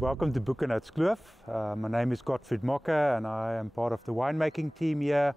Welcome to Boekenhoutskloof. Uh, my name is Gottfried Mocke and I am part of the winemaking team here.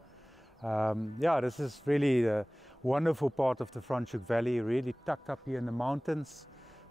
Um, yeah, this is really a wonderful part of the Franschhoek Valley, really tucked up here in the mountains.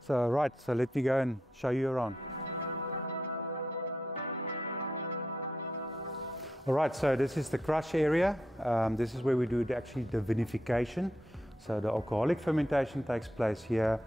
So right, so let me go and show you around. All right, so this is the crush area. Um, this is where we do the, actually the vinification. So the alcoholic fermentation takes place here.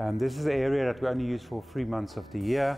Um, this is the area that we only use for three months of the year.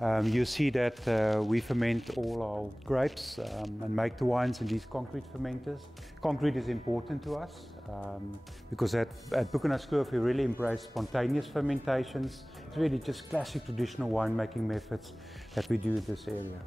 Um, you see that uh, we ferment all our grapes um, and make the wines in these concrete fermenters. Concrete is important to us um, because at, at Boekenhoutskloof we really embrace spontaneous fermentations. It's really just classic traditional winemaking methods that we do in this area.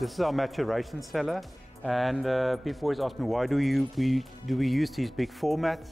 This is our maturation cellar and uh, people always ask me why do, you, we, do we use these big formats?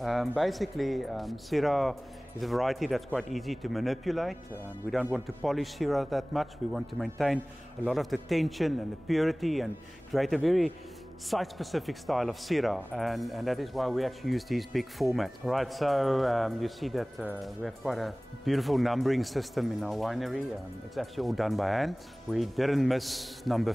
Um, basically, um, Syrah is a variety that's quite easy to manipulate. We don't want to polish Syrah that much. We want to maintain a lot of the tension and the purity and create a very site-specific style of Syrah, and, and that is why we actually use these big formats. All right, so um, you see that uh, we have quite a beautiful numbering system in our winery. Um, it's actually all done by hand. We didn't miss number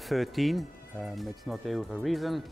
13. Um, it's not there with a reason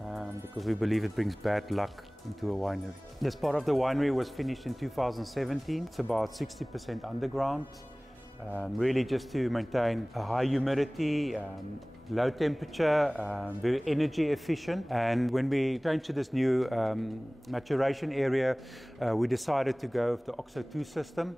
um, because we believe it brings bad luck into a winery. This part of the winery was finished in 2017. It's about 60% underground, um, really just to maintain a high humidity, um, low temperature, um, very energy efficient. And when we changed to this new um, maturation area, uh, we decided to go with the OXO 2 system.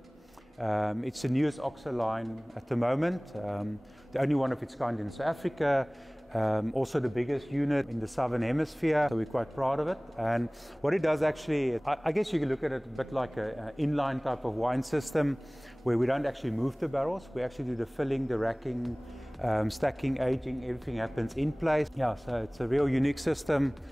Um, it's the newest OXO line at the moment, um, the only one of its kind in South Africa, um, also the biggest unit in the southern hemisphere, so we're quite proud of it. And what it does actually, I, I guess you can look at it a bit like an inline type of wine system where we don't actually move the barrels, we actually do the filling, the racking, um, stacking, aging, everything happens in place. Yeah, so it's a real unique system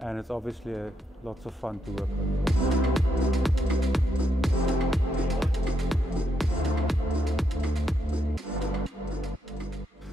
and it's obviously a, lots of fun to work with.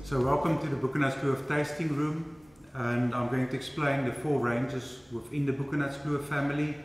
So welcome to the Boekenhoutskloof tasting room and I'm going to explain the four ranges within the Boekenhoutskloof family.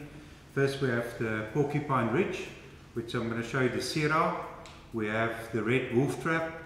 First we have the Porcupine Ridge, which I'm going to show you the Syrah. We have the Red Wolf Trap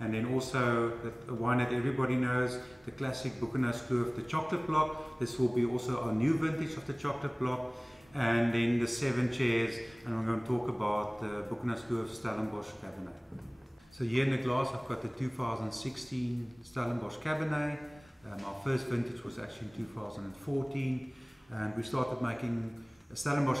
and then also the wine that everybody knows, the classic Boekenhoutskloof, the Chocolate Block. This will be also our new vintage of the Chocolate Block and then the Seven Chairs and I'm going to talk about the Boekenhoutskloof Stellenbosch Cabernet. So here in the glass I've got the 2016 Stellenbosch Cabernet. Um, our first vintage was actually in 2014 and we started making a Stellenbosch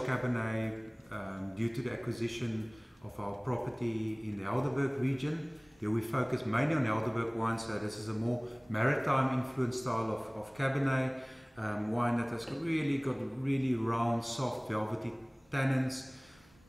Cabernet um, due to the acquisition of our property in the Helderberg region. Here we focus mainly on Helderberg wine, so this is a more maritime influenced style of, of Cabernet. Um, wine that has really got really round, soft, velvety tannins,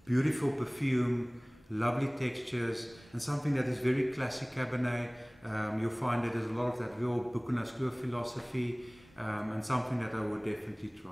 beautiful perfume, lovely textures and something that is very classic Cabernet. Um, you'll find that there's a lot of that real Boekenhoutskloof philosophy um, and something that I would definitely try.